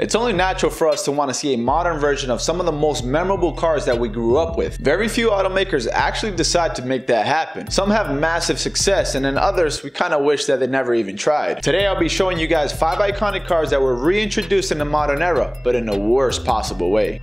It's only natural for us to want to see a modern version of some of the most memorable cars that we grew up with. Very few automakers actually decide to make that happen. Some have massive success and then others we kind of wish that they never even tried. Today I'll be showing you guys 5 iconic cars that were reintroduced in the modern era, but in the worst possible way.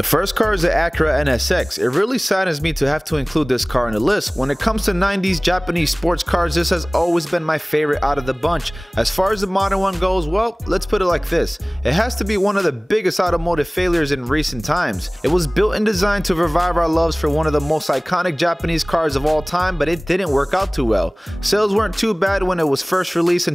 The first car is the Acura NSX. It really saddens me to have to include this car in the list. When it comes to 90s Japanese sports cars, this has always been my favorite out of the bunch. As far as the modern one goes, well, let's put it like this. It has to be one of the biggest automotive failures in recent times. It was built and designed to revive our loves for one of the most iconic Japanese cars of all time, but it didn't work out too well. Sales weren't too bad when it was first released in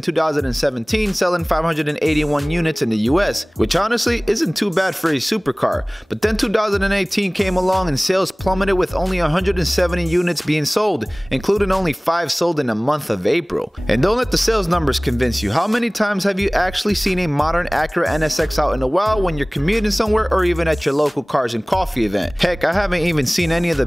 2017, selling 581 units in the US, which honestly isn't too bad for a supercar. But then 2018 came along and sales plummeted with only 170 units being sold, including only 5 sold in the month of April. And don't let the sales numbers convince you. How many times have you actually seen a modern Acura NSX out in the wild when you're commuting somewhere or even at your local cars and coffee event? Heck, I haven't even seen any of the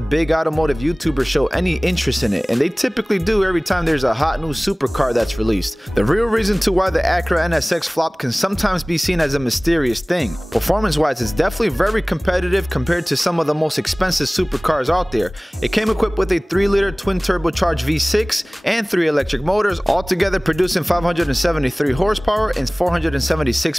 big automotive YouTubers show any interest in it, and they typically do every time there's a hot new supercar that's released. The real reason to why the Acura NSX flop can sometimes be seen as a mysterious thing. Performance wise, it's definitely very competitive competitive compared to some of the most expensive supercars out there. It came equipped with a 3 liter twin turbocharged V6 and 3 electric motors, altogether producing 573 horsepower and 476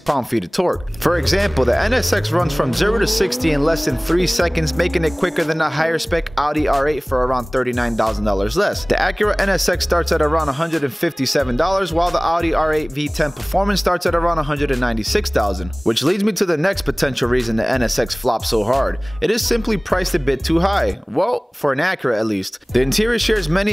pound-feet of torque. For example, the NSX runs from 0 to 60 in less than 3 seconds, making it quicker than the higher spec Audi R8 for around $39,000 less. The Acura NSX starts at around $157, while the Audi R8 V10 Performance starts at around $196,000, which leads me to the next potential reason the NSX flopped so hard. It is simply priced a bit too high. Well, for an Acura at least. The interior shares many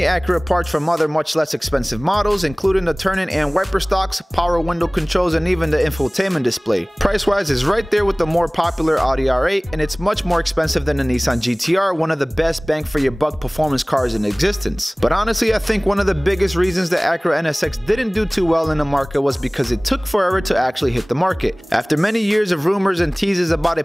Acura parts from other much less expensive models, including the turning and wiper stalks, power window controls, and even the infotainment display. Price-wise is right there with the more popular Audi R8, and it's much more expensive than the Nissan GTR, one of the best bang for your buck performance cars in existence. But honestly, I think one of the biggest reasons the Acura NSX didn't do too well in the market was because it took forever to actually hit the market. After many years of rumors and teases about a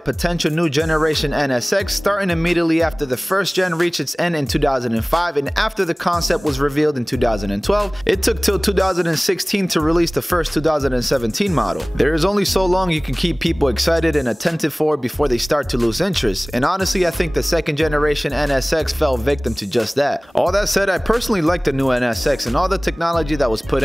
potential new generation NSX starting immediately after the first gen reached its end in 2005 and after the concept was revealed in 2012, it took till 2016 to release the first 2017 model. There is only so long you can keep people excited and attentive for before they start to lose interest, and honestly I think the second generation NSX fell victim to just that. All that said, I personally like the new NSX and all the technology that was put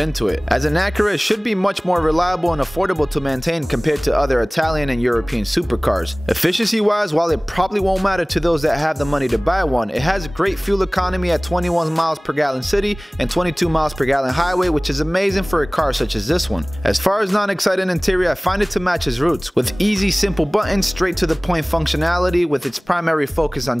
into it. As an Acura, it should be much more reliable and affordable to maintain compared to other Italian and European supercars. Efficiency wise, while it probably won't matter to those that have the money to buy one, it has great fuel economy at 21 miles per gallon city and 22 miles per gallon highway, which is amazing for a car such as this one. As far as non-exciting interior, I find it to match its roots, with easy, simple buttons, straight to the point functionality with its primary focus on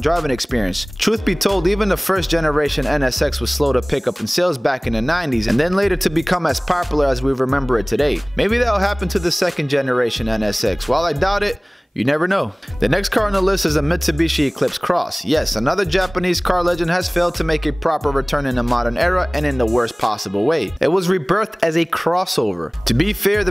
driving experience. Truth be told, even the first generation NSX was slow to pick up in sales back in the 90s and then later to become as popular as we remember it today. Maybe that'll happen to the second generation NSX. While I doubt it, you never know. The next car on the list is a Mitsubishi Eclipse Cross. Yes, another Japanese car legend has failed to make a proper return in the modern era and in the worst possible way. It was rebirthed as a crossover. To be fair, the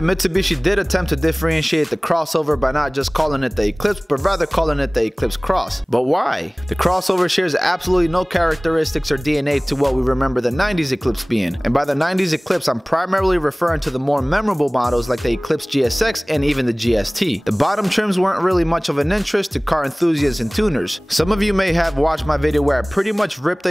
Mitsubishi did attempt to differentiate the crossover by not just calling it the Eclipse, but rather calling it the Eclipse Cross. But why? The crossover shares absolutely no characteristics or DNA to what we remember the 90s Eclipse being. And by the 90s Eclipse, I'm primarily referring to the more memorable models like the Eclipse GSX and even the GST. The bottom trims were weren't really much of an interest to car enthusiasts and tuners. Some of you may have watched my video where I pretty much ripped the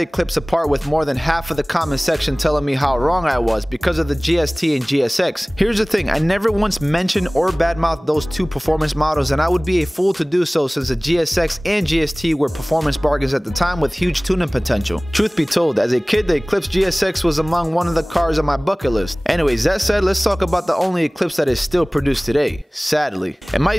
Eclipse apart with more than half of the comment section telling me how wrong I was because of the GST and GSX. Here's the thing, I never once mentioned or badmouthed those two performance models and I would be a fool to do so since the GSX and GST were performance bargains at the time with huge tuning potential. Truth be told, as a kid the Eclipse GSX was among one of the cars on my bucket list. Anyways, that said, let's talk about the only Eclipse that is still produced today, sadly. It might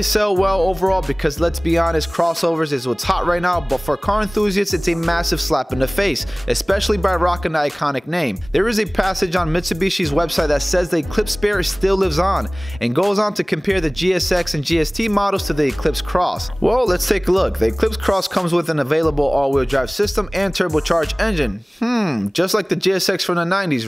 sell well overall because let's be honest, crossovers is what's hot right now, but for car enthusiasts, it's a massive slap in the face, especially by rocking the iconic name. There is a passage on Mitsubishi's website that says the Eclipse spirit still lives on, and goes on to compare the GSX and GST models to the Eclipse Cross. Well, let's take a look. The Eclipse Cross comes with an available all-wheel drive system and turbocharged engine. Hmm, just like the GSX from the 90s,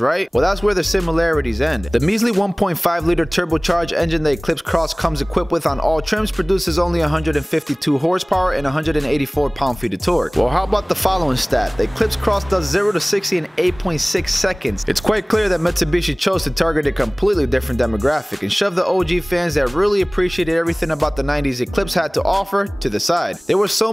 right? Well, that's where the similarities end. The measly 1.5 liter turbocharged engine the Eclipse Cross comes equipped with on all trims produces produces only 152 horsepower and 184 pound-feet of torque. Well, how about the following stat? The Eclipse Cross does 0 to 60 in 8.6 seconds. It's quite clear that Mitsubishi chose to target a completely different demographic and shove the OG fans that really appreciated everything about the 90s Eclipse had to offer to the side. There was so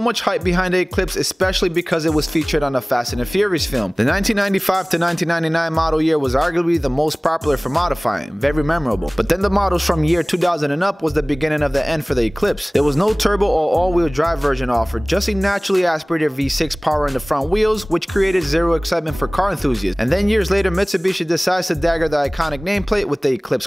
much hype behind the Eclipse, especially because it was featured on the Fast and the Furious film. The 1995 to 1999 model year was arguably the most popular for modifying, very memorable. But then the models from year 2000 and up was the beginning of the end for the Eclipse. There was no turbo or all-wheel drive version offered, just a naturally aspirated V6 power in the front wheels, which created zero excitement for car enthusiasts. And then years later, Mitsubishi decides to dagger the iconic nameplate with the Eclipse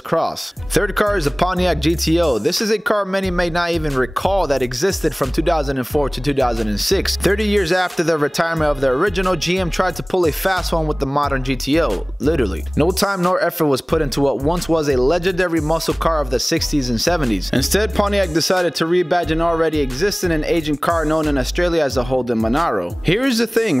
Cross. Third car is the Pontiac GTO. This is a car many may not even recall that existed from 2004 to 2006. 30 years after the retirement of the original, GM tried to pull a fast one with the modern GTO, literally. No time nor effort was put into what once was a legendary muscle car of the 60s and 70s. Instead, Pontiac decided to rebadge an already existing and aging car known in Australia as a Holden Monaro. Here's the thing,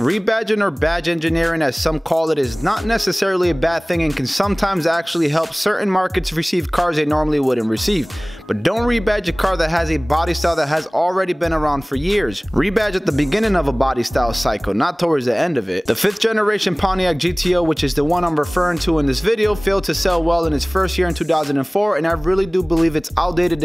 rebadging or badge engineering as some call it is not necessarily a bad thing and can sometimes actually help certain markets receive cars they normally wouldn't receive. But don't rebadge a car that has a body style that has already been around for years. Rebadge at the beginning of a body style cycle, not towards the end of it. The 5th generation Pontiac GTO, which is the one I'm referring to in this video, failed to sell well in its first year in 2004 and I really do believe its outdated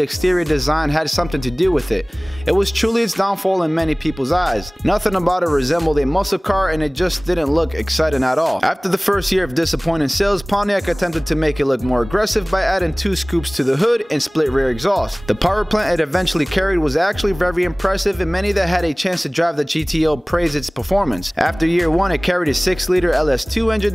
exterior design had something to deal with it. It was truly its downfall in many people's eyes. Nothing about it resembled a muscle car and it just didn't look exciting at all. After the first year of disappointing sales, Pontiac attempted to make it look more aggressive by adding two scoops to the hood and split rear exhaust. The power plant it eventually carried was actually very impressive and many that had a chance to drive the GTO praised its performance. After year 1 it carried a 6 liter LS2 engine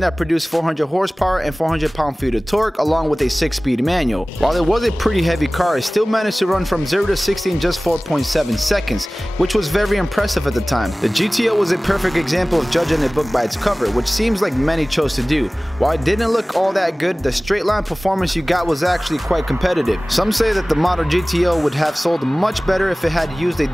that produced 400 horsepower and 400 pound-feet of torque along with a 6-speed manual. While it was a pretty heavy car, it still managed to run from 0 to 60 in just 4.7 seconds, which was very impressive at the time. The GTO was a perfect example of judging a book by its cover, which seems like many chose to do. While it didn't look all that good, the straight line performance you got was actually quite competitive. Some say that the model GTO would have sold much better if it had used a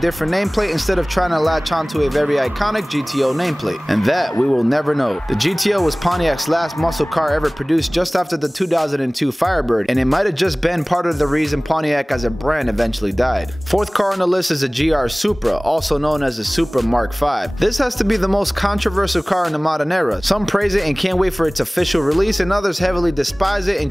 different nameplate instead of trying to latch onto a very iconic GTO nameplate. And that we will never know. The GTO was Pontiac's last muscle car ever produced just after the 2002 Firebird, and it might have just been part of the reason Pontiac as a brand eventually died. Fourth car on the list is a GR Supra, also known as the Supra Mark V. This has to be the most controversial car in the modern era. Some praise it and can't wait for its official release, and others heavily despise it and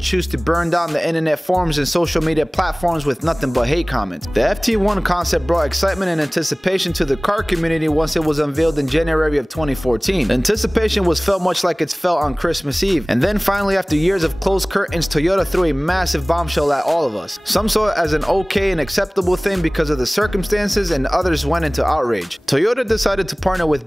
choose to burn down the internet forums and social media platforms with nothing but hate comments. The FT1 concept brought excitement and anticipation to the car community once it was unveiled in January of 2014. The anticipation was felt much like it's felt on Christmas Eve, and then finally after years of closed curtains, Toyota threw a massive bombshell at all of us. Some saw it as an okay and acceptable thing because of the circumstances and others went into outrage. Toyota decided to partner with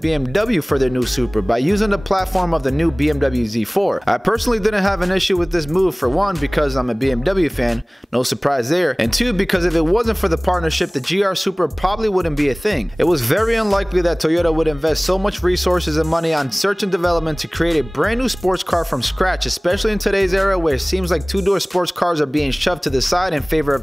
BMW for their new Supra by using the platform of the new BMW Z4. I personally didn't have an issue with this move for one because I'm a BMW fan, no surprise there, and two because if it wasn't for the partnership the GR Supra probably wouldn't be a thing. It was very unlikely that Toyota would invest so much resources and money on search and development to create a brand new sports car from scratch, especially in today's era where it seems like two-door sports cars are being shoved to the side in favor of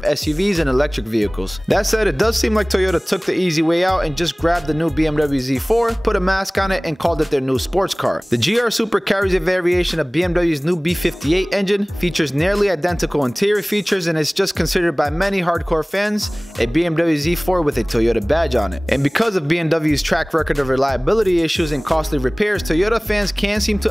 SUVs and electric vehicles. That said, it does seem like Toyota took the easy way out and just grabbed the new BMW Z4, put a mask on it, and called it their new sports car. The GR Supra carries a variation of BMW's new B58 engine, features nearly identical interior features, and is just considered by many hardcore fans a BMW Z4 with a Toyota badge on it. And because of BMW's track record of reliability issues and costly repairs, Toyota fans can't seem to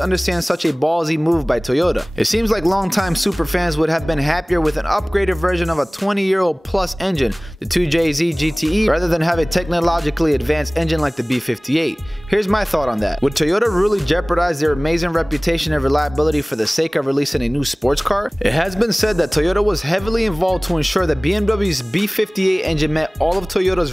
understand such a ballsy move by Toyota. It seems like longtime super fans would have been happier with an upgraded version of a 20 year old plus engine, the 2JZ GTE, rather than have a technologically advanced engine like the B58. Here's my thought on that. Would Toyota really jeopardize their amazing reputation and reliability for the sake of releasing a new sports car? It has been said that Toyota was heavily involved to ensure that BMW's B58 engine met all of Toyota's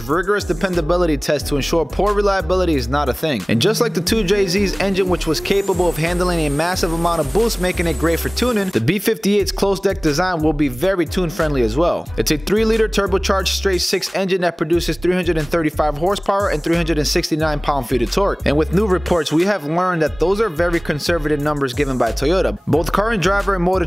rigorous dependability tests to ensure poor reliability is not a thing. And just like the 2JZ's engine which was capable of handling a massive amount of boost making it great for tuning, the B58's closed deck design will be very tune friendly as well. It's a 3 liter turbocharged straight 6 engine that produces 335 horsepower and 369 pound-feet of torque. And with new reports we have learned that those are very conservative numbers given by Toyota. Both Car and Driver and Motor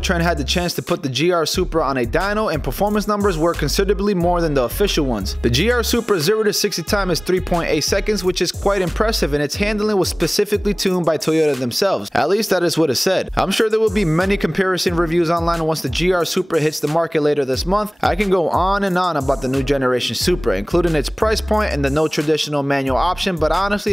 Trend had the chance to put the GR Supra on a dyno and performance numbers were considerably more than the official ones. The GR Supra 0 to 60 time is 3.8 seconds, which is quite impressive, and its handling was specifically tuned by Toyota themselves. At least that is what it said. I'm sure there will be many comparison reviews online once the GR Supra hits the market later this month. I can go on and on about the new generation Supra, including its price point and the no traditional manual option, but honestly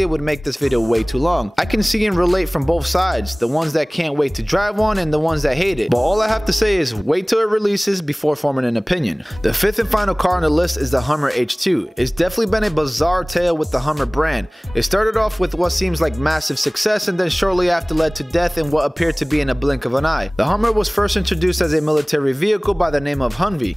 it would make this video way too long. I can see and relate from both sides, the ones that can't wait to drive one and the ones that hate it. But all I have to say is wait till it releases before forming an opinion. The fifth and final car on the list is the Hummer H2. It's definitely been a bizarre tale with the Hummer brand. It started off with what seems like massive success and then shortly after led to death in what appeared to be in a blink of an eye. The Hummer was first introduced as a military vehicle by the name of Humvee.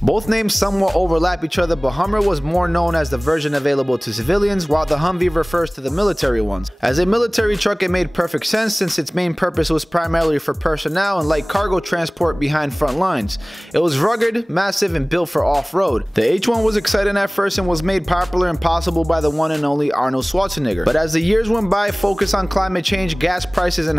Both names somewhat overlap each other but Hummer was more known as the version available to civilians while the Humvee refers to the military ones. As a military truck it made perfect sense since its main purpose was primarily for personnel and light cargo transport behind front lines. It was rugged, massive, and built for off-road. The H1 was exciting at first and was made popular and possible by the one and only Arnold Schwarzenegger. But as the years went by, focus on climate change, gas prices, and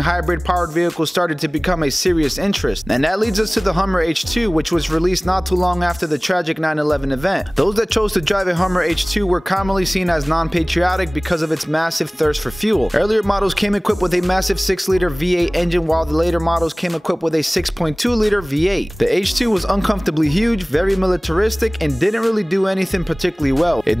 hybrid powered vehicles started to become a serious interest. And that leads us to the Hummer H2, which was released not too long after the tragic 9-11 event. Those that chose to drive a Hummer H2 were commonly seen as non-patriotic because of its massive thirst for fuel. Earlier models came equipped with a massive 6-liter V8 engine while the later models came equipped with a 6.2-liter V8. The H2 was uncomfortably huge, very militaristic, and didn't really do anything particularly well. It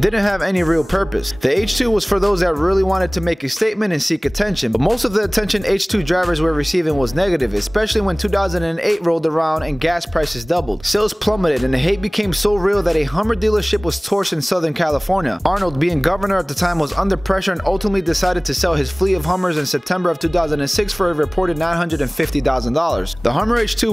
didn't have any real purpose. The H2 was for those that really wanted to make a statement and seek attention, but most of the attention H2 drivers were receiving was negative, especially when 2008 rolled around and gas prices doubled. Sales plummeted and the hate became so real that a Hummer dealership was torched in Southern California. Arnold, being governor at the time, was under pressure and ultimately decided to sell his fleet of Hummers in September of 2006 for a reported $950,000. The Hummer H2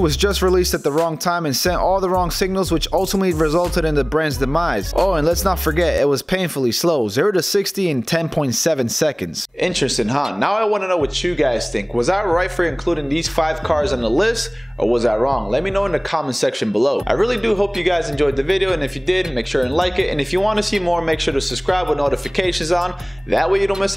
was just released at the wrong time and sent all the wrong signals which ultimately resulted in the brand's demise. Oh, and let's not forget, it was painfully slow, 0 to 60 in 10.7 seconds. Interesting, huh? Now I want to know what you guys think. Was I right for including these 5 cars on the list, or was I wrong? Let me know in the comment section below. I really do hope you guys enjoyed the video, and if you did, make sure and like it, and if you want to see more, make sure to subscribe with notifications on, that way you don't miss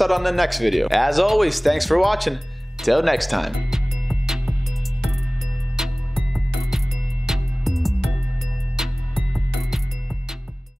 out on the next video. As always, thanks for watching. Till next time.